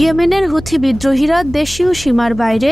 ইয়েমেনের হুথি বিদ্রোহীরা দেশীয় সীমার বাইরে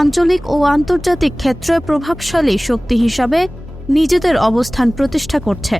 আঞ্চলিক ও আন্তর্জাতিক ক্ষেত্রে প্রভাবশালী শক্তি হিসাবে নিজেদের অবস্থান প্রতিষ্ঠা করছে।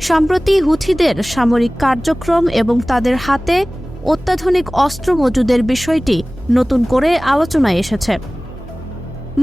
সম্প্রতি হুথিদের সামরিক কার্যক্রম এবং তাদের হাতে অত্যাধুনিক অস্ত্র মজুদের বিষয়টি নতুন করে আলোচনায় এসেছে।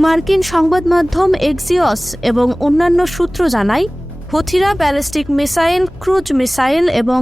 মার্কিন সংবাদ মাধ্যম এক্সিয়স এবং অন্যান্য সূত্র জানায়, হুথিরা ব্যালিস্টিক মিসাইল, ক্রুজ মিসাইল এবং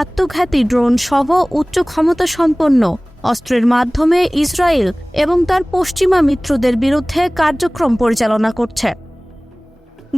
আত্মঘাতী ড্রোন সহ উচ্চ ক্ষমতা সম্পন্ন। অস্ত্রের মাধ্যমে ইসরায়েল এবং তার পশ্চিমা মিত্রদের বিরুদ্ধে কার্যক্রম পরিচালনা করছে।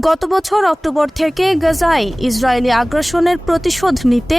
গত বছর অক্টোবর থেকে গাজায় ইসরায়েলি আগ্রাসনের প্রতিশোধ নিতে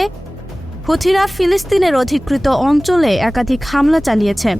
হুথিরা ফিলিস্তিনের অধিকৃত অঞ্চলে একাধিক হামলা চালিয়েছে।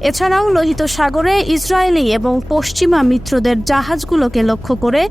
এছাড়াও লোহিত সাগরে ইসরায়েলি এবং পশ্চিমা মিত্রদের জাহাজগুলোকে লক্ষ্য করে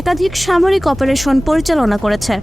একাধিক সামরিক অপারেশন পরিচালনা করেছে।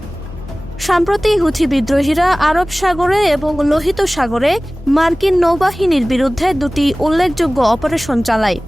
সম্প্রতি হুথি বিদ্রোহীরা আরব সাগরে এবং লোহিত সাগরে মার্কিন নৌবাহিনীর বিরুদ্ধে দুটি উল্লেখযোগ্য অপারেশন চালায়।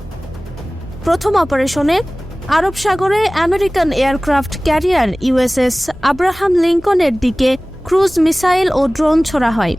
প্রথম অপারেশনে আরব সাগরে American aircraft carrier USS Abraham লিঙ্কনের দিকে ক্রুজ মিসাইল ও ড্রোন ছোড়া হয়।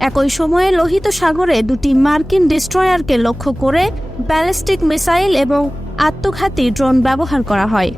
একই সময়ে লোহিত সাগরে দুটি মার্কিন ডিস্ট্রয়ারকে লক্ষ্য করে ব্যালিস্টিক মিসাইল এবং আত্মঘাতী ড্রোন ব্যবহার করা হয়।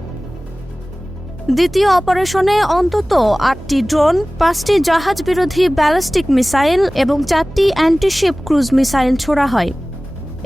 দ্বিতীয় অপারেশনে অন্তত আটটি ড্রোন, পাঁচটি জাহাজ বিরোধী ব্যালিস্টিক মিসাইল এবং চারটি অ্যান্টিশিপ ক্রুজ মিসাইল ছোড়া হয়।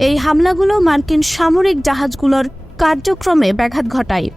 এই হামলাগুলো মার্কিন সামরিক জাহাজগুলোর কার্যক্রমে ব্যাঘাত ঘটায়।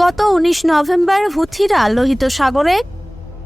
গত উনিশ নভেম্বর হুথিরা লোহিত সাগরে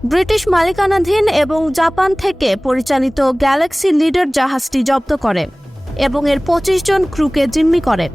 ব্রিটিশ মালিকানাধীন এবং জাপান থেকে পরিচালিত গ্যালাক্সি লিডার জাহাজটি জব্দ করে এবং এর পঁচিশ জন ক্রুকে জিম্মি করে।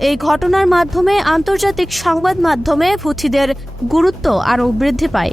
এই ঘটনার মাধ্যমে আন্তর্জাতিক সংবাদ মাধ্যমে হুথিদের গুরুত্ব আরও বৃদ্ধি পায়।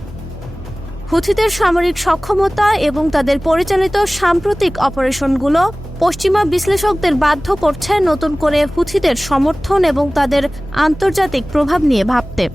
হুথিদের সামরিক সক্ষমতা এবং তাদের পরিচালিত সাম্প্রতিক অপারেশনগুলো পশ্চিমা বিশ্লেষকদের বাধ্য করছে নতুন করে হুথিদের সমর্থন এবং তাদের আন্তর্জাতিক প্রভাব নিয়ে ভাবতে।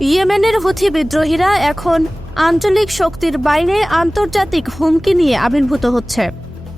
ইয়েমেনের হুথি বিদ্রোহীরা এখন আঞ্চলিক শক্তির বাইরে আন্তর্জাতিক হুমকি নিয়ে আবির্ভূত হচ্ছে।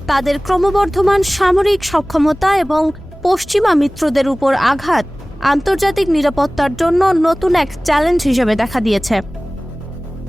তাদের ক্রমবর্ধমান সামরিক সক্ষমতা এবং পশ্চিমা মিত্রদের উপর আঘাত। আন্তর্জাতিক নিরাপত্তার জন্য নতুন এক চ্যালেঞ্জ হিসেবে দেখা দিয়েছে।